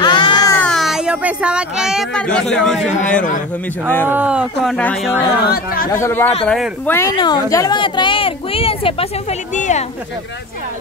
Ah, yo pensaba que para Yo soy misionero, yo soy misionero. Oh, con razón. Ya se lo van a traer. Bueno, ya lo van a traer. Cuídense, pasen un feliz día.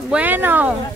Bueno.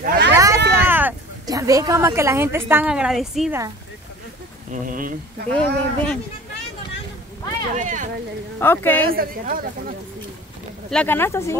Gracias. Ya ve cama que la gente es tan agradecida. Ve, ve, ve. Ok. La canasta sí.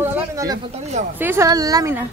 Sí, solo la lámina.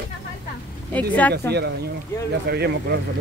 Exacto. Ya sabíamos, por eso por.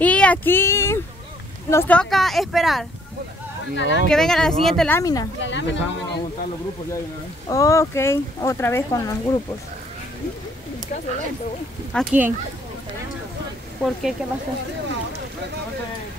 Y aquí nos toca esperar que venga la siguiente lámina. Empezamos a montar los grupos ya de una vez. Ok, otra vez con los grupos. ¿A quién? ¿Por qué? ¿Qué pasó?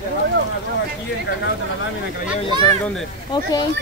Llevamos a dos aquí encargados de la lámina que la lleven, ya saben dónde. Ok. Es.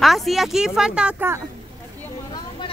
Ah, sí, aquí falta acá.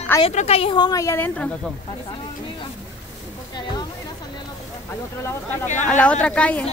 Hay otro callejón ahí adentro. ¿Dónde son? A la otra calle.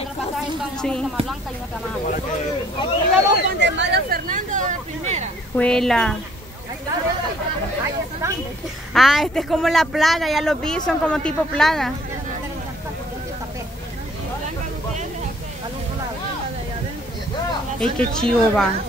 Sí. Íbamos con de Mario Fernando de la primera. Juela. Ah, este es como la plaga, ya los vi, son como tipo plaga. Ey, qué chivo va.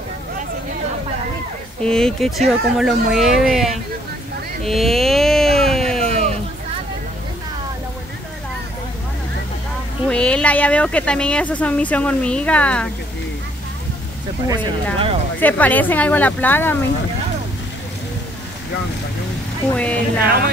Ey, qué chivo cómo lo mueve. Ey. Juela, ya veo que también esos son misión hormiga. Juela. Se parecen algo a la plaga, mi. Juela.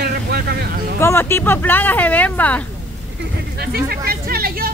Como tipo plaga se ven, va. Así saqué el chale yo.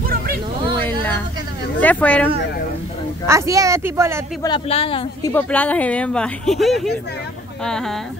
Puro brinco. Se fueron. Así es, tipo la, tipo la plaga. Tipo plaga se ven, va. Ajá.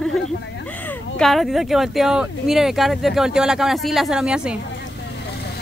Cada ratito que volteo, mire, cada ratito que volteo la cámara así, la se lo me hace.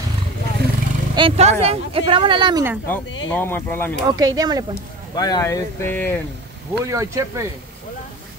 Entonces, esperamos la lámina. No, no vamos a esperar la lámina. Ok, démosle pues. Vaya, este. Julio y Chepe.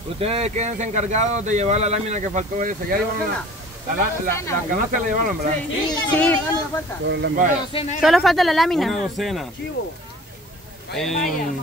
Ustedes quédense encargados de llevar la lámina que faltó esa. Ya la, la, la, la canasta la llevaron, ¿verdad? Sí, Vaya, solo falta la una lámina. docena. Em,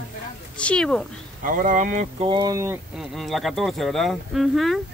Chivo. ahora vamos con mm, mm, la 14, ¿verdad? Ujú.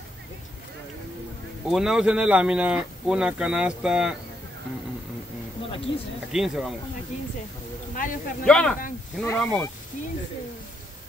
Una docena de lámina, una canasta. mm, mm. La 15. A 15 vamos. Mario Fernando. ¡Joana! ¿Qué nos vamos?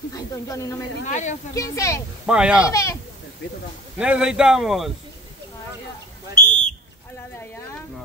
Mario Fernando. 15. Vaya. Necesitamos.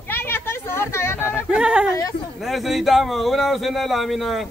Ya, ya estoy sorda, ya no eso. Necesitamos una docena de lámina,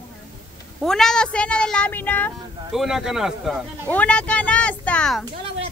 Una docena de lámina. una canasta. Una canasta. Yo la voy a.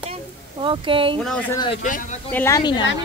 Ok. ¿Una docena de qué? De lámina.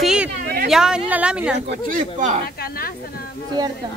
Sí, ya va a venir la lámina. ¡Chispa! Cierto.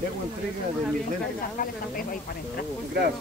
Dejo entrega de mis lentes. Gracias.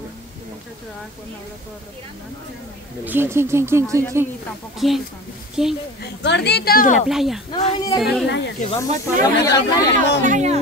¿Quién, quién, quién, quién, quién, quién? ¿Quién? ¿Quién? Gordito. De la playa. No a a la playa. Que vamos para la playa.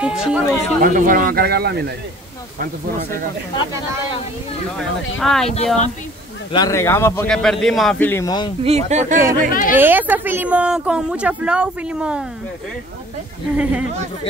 Qué chido. ¿Cuántos fueron a cargar lámina? ¿Cuántos fueron a cargar? Ay, Dios. La regamos porque perdimos a Filimón. Eso, Filimón, con mucho flow, Filimón.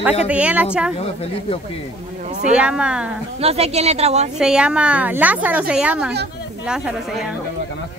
Para que te lleguen las chas. Felipe o qué? Se llama, No sé quién le trabó. se llama, Lázaro se llama. Lázaro se llama.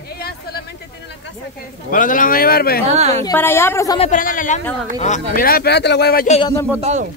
Ella solamente tiene una casa que es. ¿Para dónde la van a llevar, ve? Ok, para allá, pero estamos esperando la lámina. Ah, mira, espérate, la voy a llevar yo y ando embotado.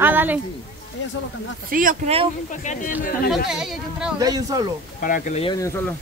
Ah, dale. Sí, yo creo. ¿De ahí un solo? Para que le lleven de un solo.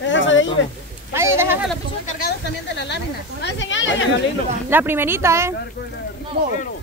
Esa de ahí, ve. Vaya, y déjame los pisos también de la lámina. No. La primerita, ¿eh?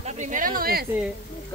La primera no es.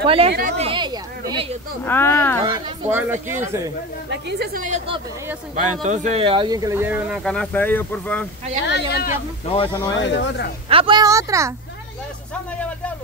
¿Cuál es? Era de ella, de ellos todos. Ah, ¿Cuál es la 15? La 15 se me dio tope. Ellos son Va, entonces alguien que le lleve una canasta a ellos, por favor. Allá se la llevan tiempo. No, esa no es. ah, pues otra.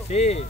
Sí.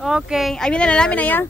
Ok, ahí viene la lámina ya.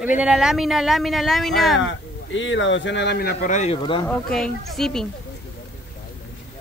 Ahí viene la lámina, lámina, lámina. Vaya, y la docena de láminas para ellos, ¿verdad? Ok, zipping.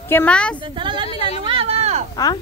¿Qué más? Está la lámina nueva. Ah,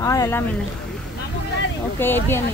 ah la lámina. Ok, ahí tiene.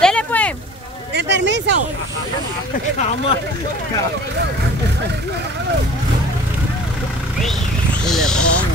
Dele pues. ¡De permiso!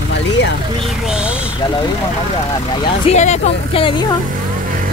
Malía. Ya lo vimos, Amalia, allá. Sí, ¿qué le dijo?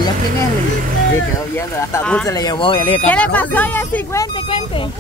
¿Y ya quién es? Le quedó viendo, hasta Bull se ah. le llevó. ¿Qué le pasó? Ya sí, cuente, cuente.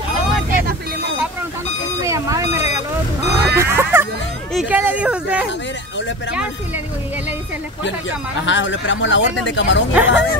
Estaba preguntando cómo me llamaba y me regaló tu ¿Y qué le dijo usted? A ver, ahora le esperamos. Ya, sí le digo, y él le dice, la esposa del camarón. Ajá, ahora le esperamos la orden de camarón. y vas a ver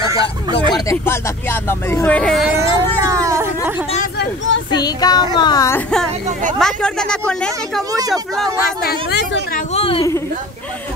los, gua- los guardaespaldas que andan, me dijo. Sí, cama. Más que ordena con lentes con mucho flow, anda. Eso tragó.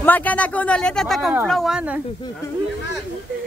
Más que anda con unos lentes hasta con flow, anda.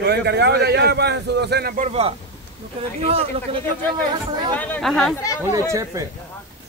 Los encargados de allá bajen su docena, porfa. Ajá. Julio y Chepe.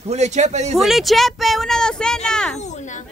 Julio Chepe dice. Juli Chepe, una docena.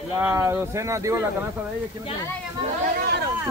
La docena, digo, la canasta de ellos. ¿quién la tiene?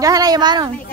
Ya se la llevaron.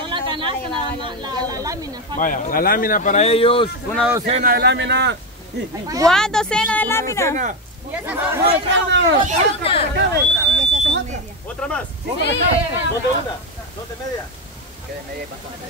Vaya, la lámina para ellos. Una docena de lámina. ¿Cuántas docenas de lámina? Docena.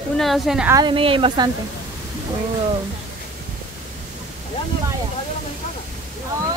Una docena. Ah, de media hay bastante.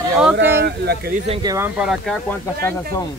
Y ahora las que dicen que van para acá, ¿cuántas casas son?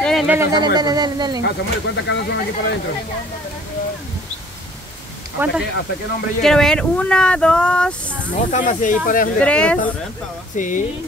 Dele, dele, dele, dele, dele, dele. Ah, Samuel, ¿cuántas casas son aquí para adentro? ¿Hasta ¿Cuántas? qué, hasta qué nombre llega? Quiero ver. Una, dos, No, ahí tres. Sí.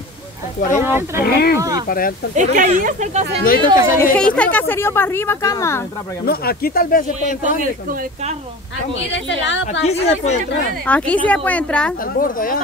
40. Sí, para allá está el Es que ahí está el No, ahí está el Es que caserío. ahí está el caserío para arriba, cama. No, aquí tal vez se puede entrar. hombre, cama. Aquí de ese lado, Aquí sí se puede entrar. Aquí sí se puede entrar. Al bordo allá.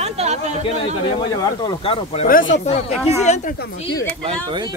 Es que necesitaríamos llevar todos los carros para Por eso, pero aquí sí entran, cama. Aquí.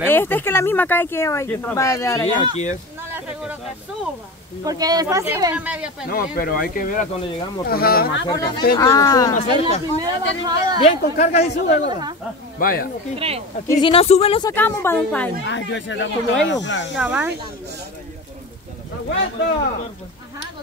Este es que la misma calle que va, va de Sí, allá. aquí es. Porque es fácil ver. No, pero hay que ver a dónde llegamos. lleguemos más cerca. Ah. más cerca. Bien, con cargas y sube, ¿verdad? Vaya. Y si no sube, lo sacamos para el país. Como ellos. Ya va.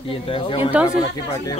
Y entonces, sí Entonces- por aquí para que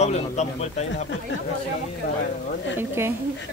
¿El qué?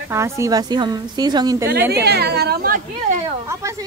Ah, sí, va, sí, son, sí, son inteligentes. pues. agarramos aquí, le dije yo. Ah, pues sí.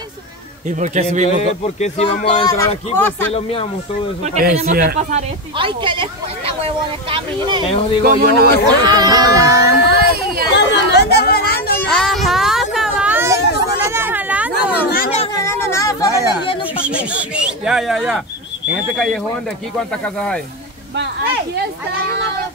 ¿Y por qué subimos? ¿Por qué si vamos a entrar aquí? ¿Por qué lo miramos todo eso? Ay, ¿qué les cuesta, huevones? Caminen. Eso digo yo. huevón, Ay, ya. Ajá, cabal, ¿cómo lo andan jalando? Ya, ya, ya. En este callejón de aquí, ¿cuántas casas hay? Aquí está.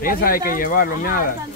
Esa hay que llevarlo, miada.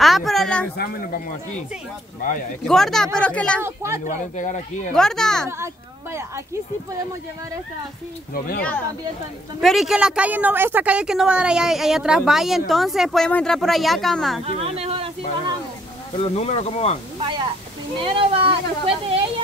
Ah, pero la... Nos vamos aquí. Vaya, es que Gorda, pero que la... en lugar de entregar aquí, Gorda, Vaya, aquí sí podemos llevar esta así. lo veo. También, también. pero y que la calle no, esta calle que no va a dar allá, allá atrás, vaya entonces, podemos entrar por allá, cama. Ah, mejor así bajamos. Pero los números, ¿cómo van? Vaya, primero va después de ella.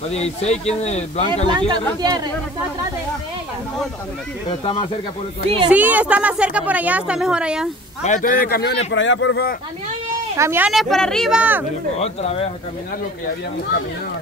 La 16, ¿quién es? Blanca Blanca Gutiérrez. Gutiérrez, está atrás de, de ella. Pero está más cerca por el. Sí, está más cerca por allá, está mejor allá. Vaya, entonces camiones por allá, porfa. Camiones por arriba. Otra vez a caminar lo que ya habíamos caminado.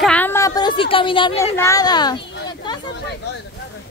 Cama, pero si caminar no es nada.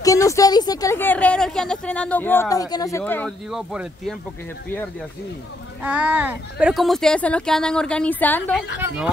Que no usted dice que el guerrero, el que anda estrenando botas y que no sé yo lo qué. digo por el tiempo que se pierde así. Ah, pero como ustedes son los que andan organizando. No,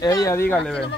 ella dígale, ve.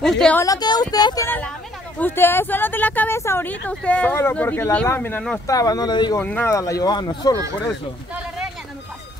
Ustedes son los que ustedes tienen. Ustedes son los de la cabeza ahorita, ustedes. Solo porque la lámina no estaba, no le digo nada a la Johanna, solo por eso.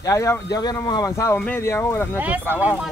Ya, ya, ya habíamos avanzado media hora en nuestro trabajo.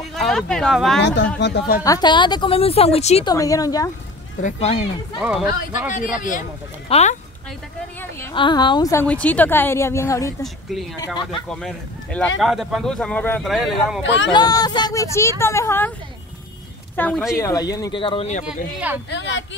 ¿Cuántas falta? Hasta ganas de comerme un sandwichito me dieron ya. Tres páginas. No, no, no, así rápido vamos a sacar. ¿Ah? Ahorita quedaría bien. Ajá, un sandwichito caería bien ahorita. Clean, acabas de comer. En la caja de pan dulce mejor van a traer, le damos vuelta. No, sandwichito mejor. ¿Quién la? Sandwichito. La Jenny, ¿en qué carro venía? Porque...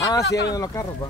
Ah, sí, ahí vienen los carros, pa.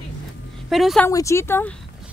Pero un sandwichito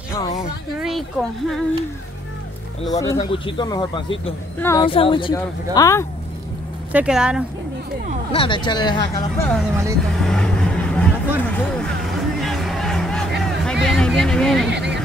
No, rico. En lugar de sanguchito, mejor pancito. No, quedaron. Ah, se quedaron. Nada, echarle acá las pruebas, animalito. La forma, sí. Ahí viene, ahí viene, ahí viene.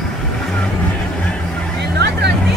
¡Siéntense!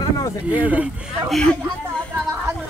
Mexicana no se queda.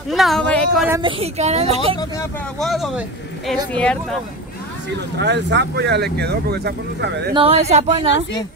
No, hombre, con la mexicana no. Otro día para Guado, ve. Es cierto. Si lo trae el sapo ya le quedó, porque el sapo no sabe de eso. No, el sapo no. El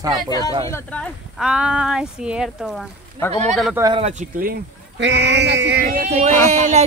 sapo lo trae. Ah, es cierto, va. Está como que lo trajera la chiclín. Fue la.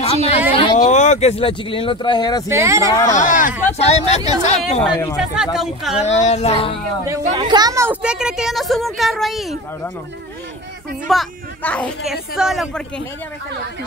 No, que si la chiclín lo trajera, si entrara. ¿Sabe más que el sapo? Más que el sapo. Cama, ¿usted cree que yo no subo un carro ahí? La verdad no. Va. Ay, es que solo porque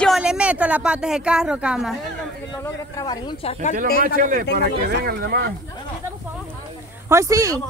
yo le meto la pata a ese carro, cama. Mételo más, chele, para que vengan los demás. Hoy sí.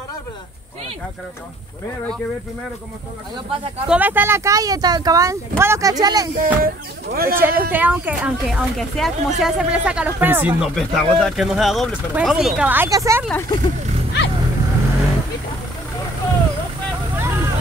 Acá creo que va. Pero hay que ver primero cómo está la cosa. ¿Cómo está la calle, cabal? Bueno, que el chele, el chele usted, aunque, aunque, aunque sea como sea, siempre le saca los pedos. Si no pestamos, que no sea doble, pero Pues sí, vámonos. cabal, hay que hacerla.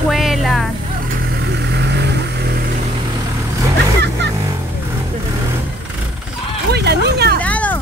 Juela. Uy, la niña. Cuidado.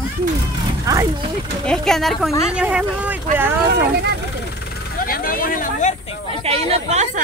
Ay, es que andar con niños es muy cuidadoso. Ya andamos en la muerte. Es que ahí no pasa.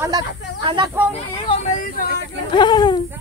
anda, anda conmigo, me dice.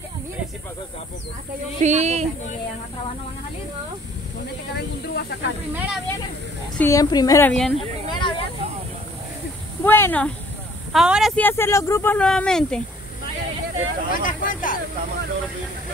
Sí. Sí, en primera bien. Bueno, ahora sí hacer los grupos nuevamente. ¿Cuántas, cuántas?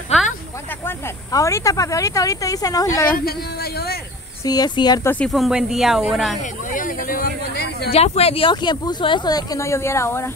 ¿Ah? ¿Cuántas, cuántas? Ahorita, papi, ahorita, ahorita dicen los... Ya los- que no iba a llover. Sí, es cierto, sí fue un buen día ahora. Va- Ya fue Dios quien puso eso de que no lloviera ahora.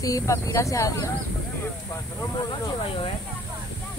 Sí, papi, gracias a Dios.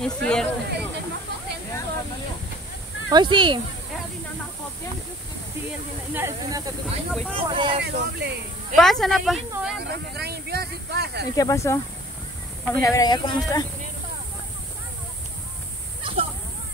Es cierto. Hoy sí. Así pasa. ¿Y qué pasó? Vamos a ver allá cómo está.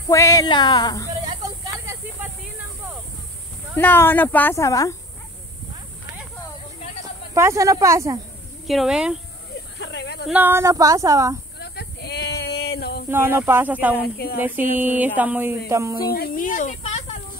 ¡Juela! Pero ya con carga sí patinan. No, no pasa, va. ¿Pasa o no pasa? Quiero ver. No, no pasa, va. Eh, no. No, no pasa hasta aún. De sí, está muy, está muy. Sí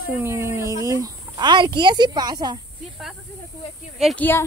sumido. Ah, el Kia sí pasa. Sí pasa si se sube aquí. El Kia.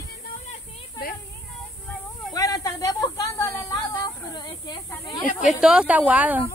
Tal vez buscando al lado, pero es que esa. Es que todo está aguado.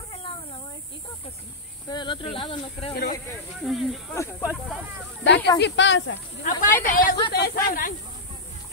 Pero del otro lado no creo. ¿Qué ¿Verdad pasa? que sí pasa? Aparte, ya ustedes sabrán.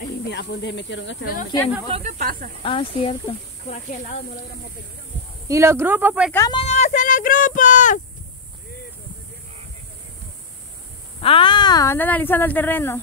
Ay, mira, ¿por dónde metieron este hombre? ¿Quién? Que pasa. Ah, cierto. Por aquel lado no lo hubiéramos tenido. ¿Y los grupos? Pues, ¿cómo no va a ser los grupos? Ah, anda analizando el terreno.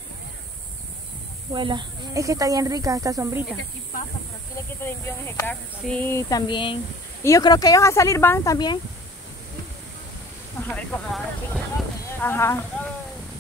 Huela. Es que está bien rica esta sombrita. Aquí pasa, pero aquí le quita de envión ese carro. Sí, también. Y yo creo que ellos a salir van también. Vamos a ver cómo va aquí. Ajá.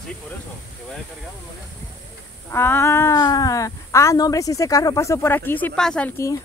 Sí, por eso, que vaya cargado, no le Ah, ah, no, hombre, si ese carro pasó por aquí, sí pasa aquí.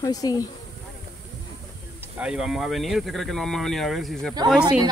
Pues sí. Ahí vamos a venir. ¿Usted cree que no vamos a venir a ver si se Hoy sí.